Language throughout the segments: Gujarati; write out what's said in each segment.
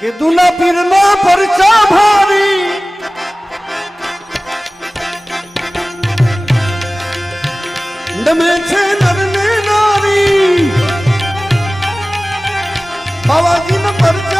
કે દુલા પીરના પરચા ભારી. ડમે છે નરને નારી. બાવાજીના પરચા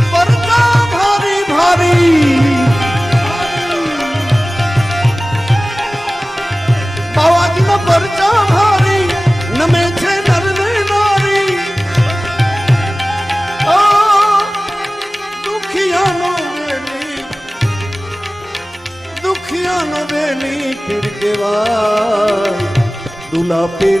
દુલા પીર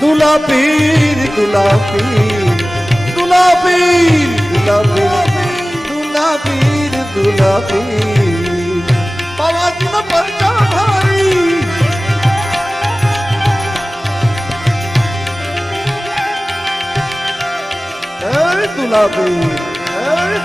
દુલા પીર દુલા પીર દુલા પીર દુલા પીર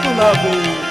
દુલા પીર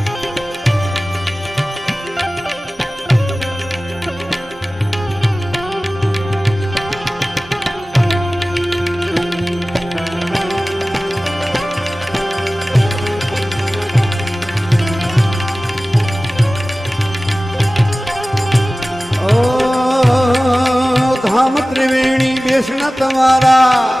બેસણા તમારા,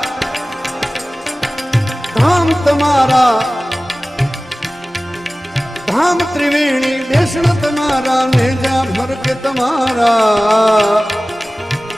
ધામ તમારા, ધામ ત્રિવેણી બેસણા તમારા નેજા ફરકે તમારા,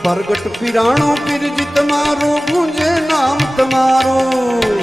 પ્રગટ પિરાણો પીરજી તમારો, ગુંજે નામ તમારું.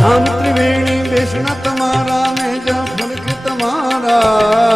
ધામ ત્રિવેણી બેસણા તમારા ને જા ફલક તમારા.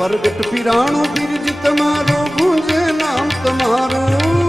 પ્રગટ પીરાણું પીરજી તમારો ગુંજે નામ તમારું.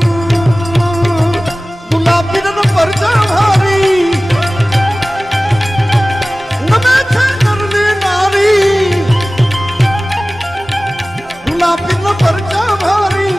ગુલાબી રંગ પરચા ભારી નમે છે નરને નારી. ગુલાબી રંગ પરચા ભારી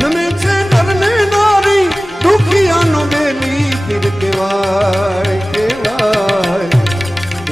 નમે છે નરને નારી. દુખિયાનો બેલી પીર કેવાય કેવાય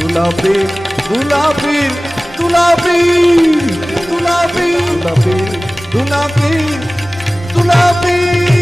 ગુલાબી ગુલાબી ગુલાબી. ગુલાબી ગુલાબી ગુલાબી ગુલાબી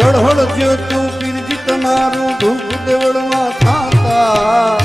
જળહળ જો તું પીરજી તમારું ધૂપ દેવળમાં થાતા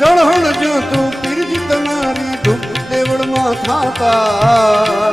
જળહળ જો તું પીરજી તમારી ધૂપ દેવળમાં થાતા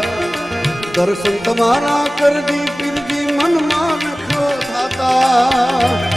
દર્શન તમારા કરજી પીરજી મનમાં નખો થાતા.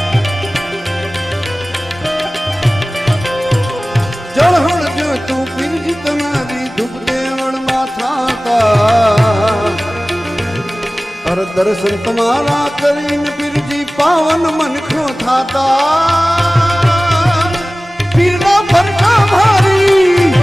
દર્શન તમારા કરીને પીરજી પાવન મનખો થાતા. પીરના ફરકા ભારી.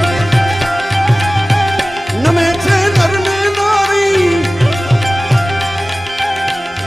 નમે છે નરને નારી.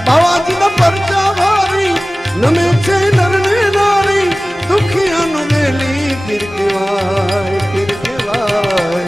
બાવાજીના પરચા ભારી. નમે છે નરને નારી. દુખિયાનું મેલી પીર કહેવાય પીર કહેવાય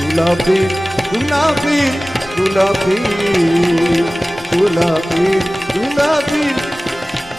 ગુલાબી ગુલાબી. ગુલાબી ગુલાબી ગુલાબી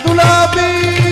ગુલાબી.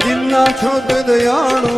દિલના છો તે દયાળુ.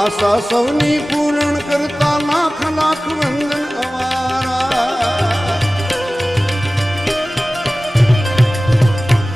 આશા સૌની પૂરણ કરતા લાખ લાખ વંદન અમારા.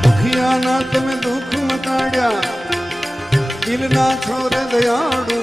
દુખિયાના તમે દુઃખ મટાડ્યા. દિલના છોરે દયાળુ.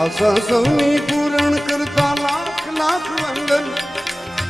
આશા સૌની પૂરણ કરતા લાખ લાખ વંદન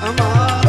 અમારા.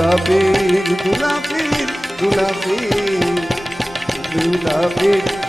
ગુલાબી ગુલાબી ગુલાબી.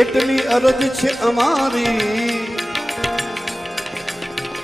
એટલી અરજ છે અમારી.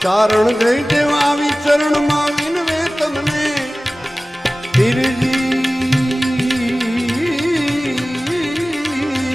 ચારણ જઈ દેવ આવી ચરણમાં વિનવે તમને. ધીરજી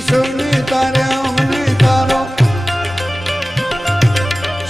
સૌને તાર્યા અમને તારો.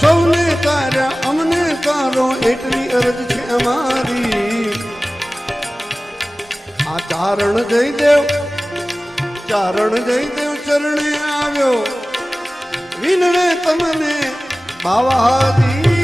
સૌને તાર્યા અમને તારો. એટલી અરજ છે અમારી. આ ચારણ જયદેવ ચારણ જયદેવ ચરણે આવ્યો. વિનવે તમને ભારી.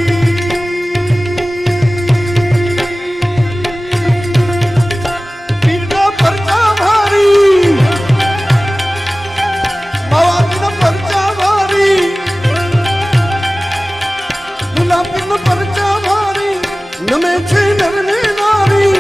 નમે છે નરને નારી.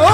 ઓ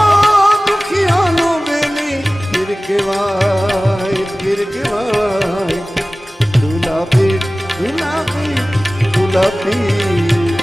દુખિયાનો બેલી ફિર કેવા તુલસી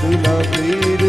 તુલસી